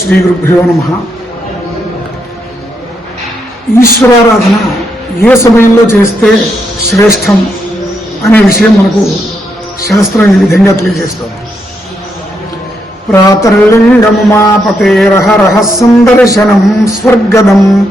శ్రీ గురుభ్యో నమ. ఈశ్వరారాధన ఏ సమయంలో చేస్తే శ్రేష్టం అనే విషయం మనకు శాస్త్రం ఈ విధంగా తెలియజేస్తుంది. ప్రాతర్లింగముమాపతేరహరహ సందర్శనం స్వర్గదం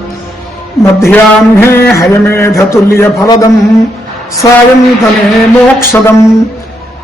మధ్యాహ్నే హయమేధతుల్య ఫలదం సాయంతనే మోక్షదం.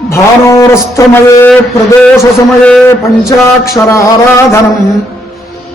భానోరస్తమయే ప్రదోష సమయే పంచాక్షరారాధనం.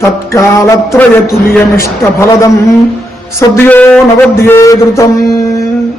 తత్కాలత్రయతుల్యమిష్ట ఫలదం సద్యో నవద్యే ధృతం.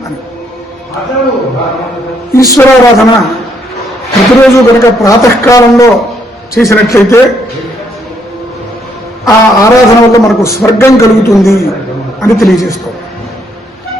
అని. ఈశ్వరారాధన ప్రతిరోజు కనుక ప్రాతకాలంలో చేసినట్లయితే ఆ ఆరాధన వల్ల మనకు స్వర్గం కలుగుతుంది అని తెలియజేస్తాం.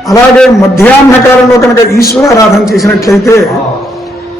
అలాగే మధ్యాహ్న కాలంలో కనుక ఈశ్వరారాధన చేసినట్లయితే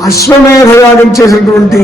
అశ్వమేధ యాగం చేసినటువంటి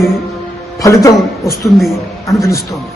ఫలితం వస్తుంది అని తెలుస్తోంది.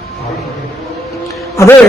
అదే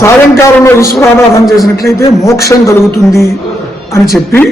సాయంకాలంలో ఈశ్వరారాధన చేసినట్లయితే మోక్షం కలుగుతుంది అని చెప్పి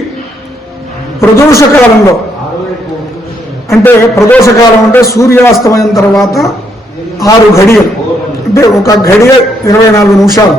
ప్రదోష కాలంలో అంటే ప్రదోష కాలం అంటే సూర్యాస్తమయం తర్వాత ఆరు ఘడియలు అంటే ఒక ఘడియ ఇరవై నాలుగు నిమిషాలు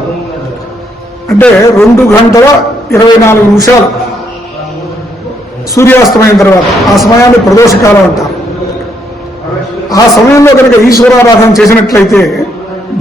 అంటే రెండు గంటల ఇరవై నాలుగు నిమిషాలు. సూర్యాస్తమయం తర్వాత ఆ సమయాన్ని ప్రదోషకాలం అంటారు. ఆ సమయంలో కనుక ఈశ్వరారాధన చేసినట్లయితే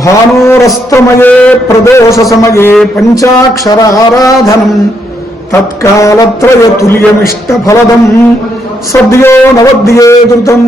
భానోరస్తమయే ప్రదోష సమయే పంచాక్షరారాధనం తత్కాలత్రయ తుల్యమిష్ట ఫలదం సద్యో నవద్యే దృతం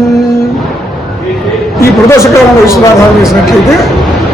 ఈ ప్రదోష కాలంలో ఈశ్వరారాధన చేసినట్లయితే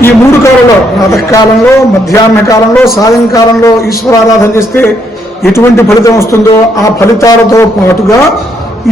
ఈ మూడు కాలంలో ప్రాతకాలంలో మధ్యాహ్న కాలంలో సాయంకాలంలో ఈశ్వరారాధన చేస్తే ఎటువంటి ఫలితం వస్తుందో ఆ ఫలితాలతో పాటుగా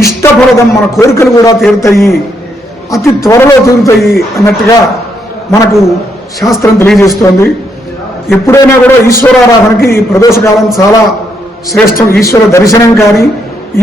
ఇష్టఫలితం మన కోరికలు కూడా తీరుతాయి. అతి త్వరలో తీరుతాయి అన్నట్టుగా మనకు శాస్త్రం తెలియజేస్తోంది. ఎప్పుడైనా కూడా ఈశ్వరారాధనకి ఈ ప్రదోషకాలం చాలా శ్రేష్టం. ఈశ్వర దర్శనం కానీ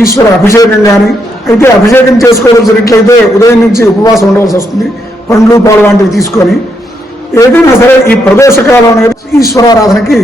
ఈశ్వర అభిషేకం కానీ అయితే అభిషేకం చేసుకోవాల్సినట్లయితే ఉదయం నుంచి ఉపవాసం ఉండవలసి వస్తుంది. పండ్లు పాలు వంటివి తీసుకొని ఏదైనా సరే ఈ ప్రదోషకాలం అనేది ఈశ్వరారాధనకి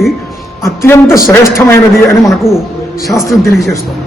అత్యంత శ్రేష్టమైనది అని మనకు శాస్త్రం తెలియజేస్తుంది.